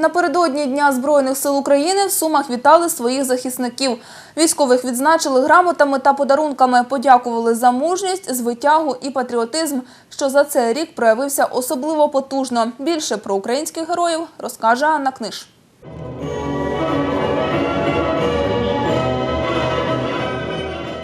Напередодні Дня Збройних сил України в Сумах вітали своїх захисників. Військових відзначили грамотами та подарунками, подякували за мужність, звитягу і патріотизм, що за цей рік проявився особливо потужно. Більше про українських героїв розкаже Анна Книж.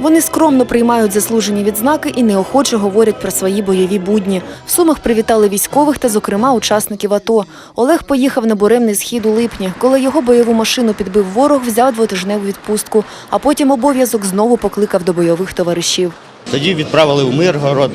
Вони скромно приймають заслужені відзнаки і неохоче говорять про свої бойові будні. В Сумах привітали військових та, зокрема, учасників АТО. Олег поїхав на буремний схід у липні. Коли його бойову машину підбив ворог, взяв двотижневу відпустку, а потім обов'язок знову покликав до бойових товаришів. Тоді відправили в Миргород.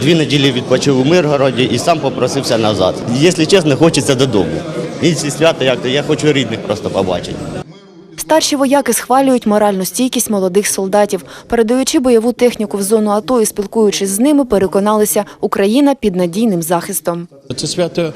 Дві неділі відпочив у Миргороді і сам попросився назад. Якщо чесно, хочеться додому. І ці свята, як то я хочу рідних просто побачити. Старші вояки схвалюють моральну стійкість молодих солдатів. Передаючи бойову техніку в зону АТО і спілкуючись з ними, переконалися, Україна під надійним захистом. Це свято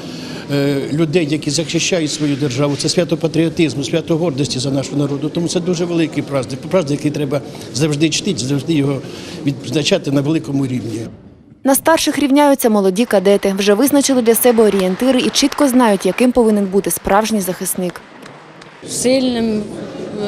е, людей, які захищають свою державу, це свято патріотизму, свято гордості за нашу народу. Тому це дуже великий праздник, праздник, який треба завжди чтити, завжди його відзначати на великому рівні. На старших рівняються молоді кадети. Вже визначили для себе орієнтири і чітко знають, яким повинен бути справжній захисник. сильним,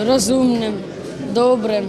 розумним, добрим,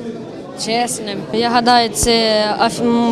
чесним. Я гадаю, це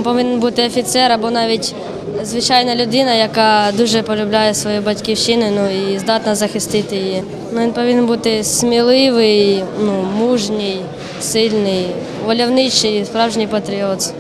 повинен бути офіцер або навіть звичайна людина, яка дуже полюбляє свою батьківщину ну, і здатна захистити її. Ну, він повинен бути сміливий, ну, мужній, сильний, вольовничий, справжній патріот.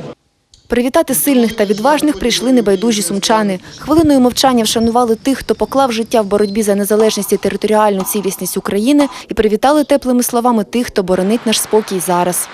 Привітати сильних та відважних прийшли небайдужі сумчани. Хвилиною мовчання вшанували тих, хто поклав життя в боротьбі за незалежність і територіальну цілісність України, і привітали теплими словами тих, хто боронить наш спокій зараз.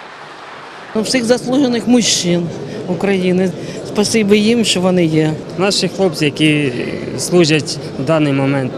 Ну, всіх заслужених мужчин України. Спасибі їм, що вони є. Наші хлопці, які служать в даний момент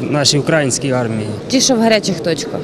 в нашій українській армії. Ті, що в гарячих точках.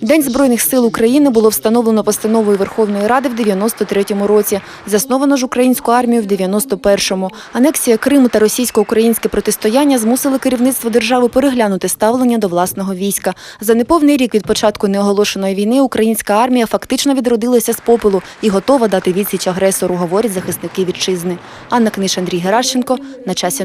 День Збройних сил України було встановлено постановою Верховної Ради в 93-му році. Засновано ж українську армію в 91-му. Анексія Криму та російсько-українське протистояння змусили керівництво держави переглянути ставлення до власного війська. За неповний рік від початку неоголошеної війни українська армія фактично відродилася з попелу і готова дати відсіч агресору, говорять захисники вітчизни. Анна Книж, Андрій Геращенко. На часі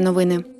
новини.